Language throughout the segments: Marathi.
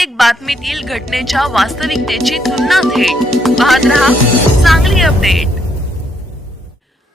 प्रत्येक बातमीतील घटनेच्या वास्तविकतेची तुलना थेट. पाहत रहा चांगली अपडेट.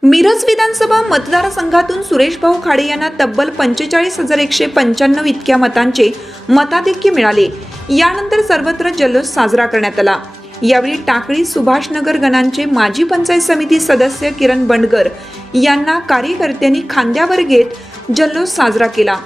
मिरज विधानसभा मतदारसंघातून सुरेश भाऊ खाडे यांना तब्बल पंचेचाळीस हजार एकशे पंच्याण्णव इतक्या मतांचे मताधिक्य मिळाले. यानंतर सर्वत्र जल्लोष साजरा करण्यात आला. यावेळी टाकळी सुभाषनगर गणांचे माजी पंचायत समिती सदस्य किरण बंडगर यांना कार्यकर्त्यांनी खांद्यावर घेत जल्लोष साजरा केला.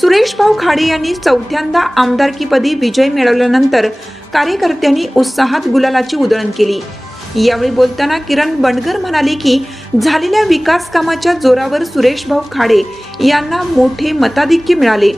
सुरेश भाऊ खाडे यांनी चौथ्यांदा आमदारकीपदी विजय मिळवल्यानंतर कार्यकर्त्यांनी उत्साहात गुलालाची उधळण केली. यावेळी बोलताना किरण बंडगर म्हणाले की झालेल्या विकास कामाच्या जोरावर सुरेश भाऊ खाडे यांना मोठे मताधिक्य मिळाले.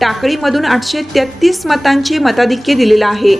टाकळीमधून आठशे तेहतीस मतांचे मताधिक्य दिलेलं आहे.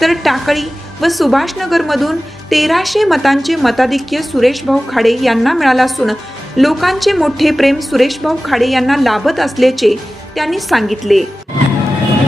तर टाकळी व सुभाषनगरमधून तेराशे मतांचे मताधिक्य सुरेश भाऊ खाडे यांना मिळालं असून लोकांचे मोठे प्रेम सुरेश भाऊ खाडे यांना लाभत असल्याचे त्यांनी सांगितले.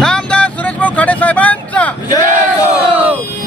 नामदार सुरेशभाऊ खडे साहेबांचा.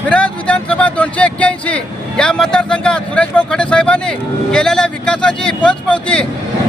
मिरज विधानसभा दोनशे एक्क्याऐंशी. या मतदारसंघात सुरेशभाऊ खडे साहेबांनी केलेल्या विकासाची पोचपावती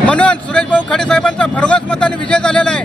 म्हणून सुरेशभाऊ खडे साहेबांचा भरघोस मताने विजय झालेला आहे.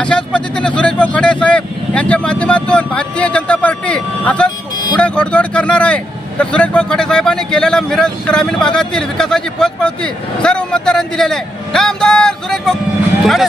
अशाच पद्धतीने सुरेशभाऊ खडे साहेब यांच्या माध्यमातून भारतीय जनता पार्टी असंच पुढे घोडदोड करणार आहे. तर सुरेशभाऊ खडे साहेबांनी केलेल्या मिरज ग्रामीण भागातील विकासाची पोचपावती सर्व मतदारांनी दिलेली आहे. नामदार सुरेशभाऊ खडे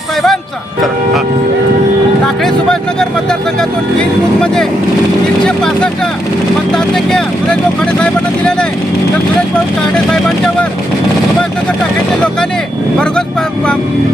मतदारसंघातून तीन बूथमध्ये तीनशे पासष्ट मतदारसंख्या सुरेशभाऊ खाडे साहेबांना दिलेले आहे. तर सुरेशभाऊ खाडे साहेबांच्यावर सुभाषनगर टाकळीच्या लोकांनी भरघोस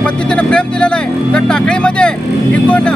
पद्धतीने प्रेम दिलेलं आहे. तर टाकळीमध्ये एकूण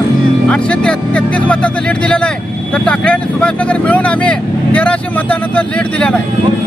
आठशे ते तेहतीस मताचं लीड दिलेलं आहे. तर टाकळी आणि सुभाषनगर मिळून आम्ही तेराशे मतदानाचं लीड दिलेलं आहे.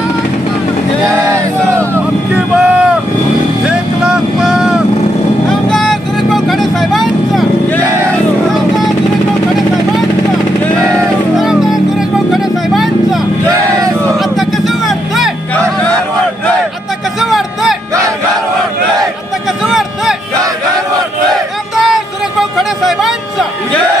नामदार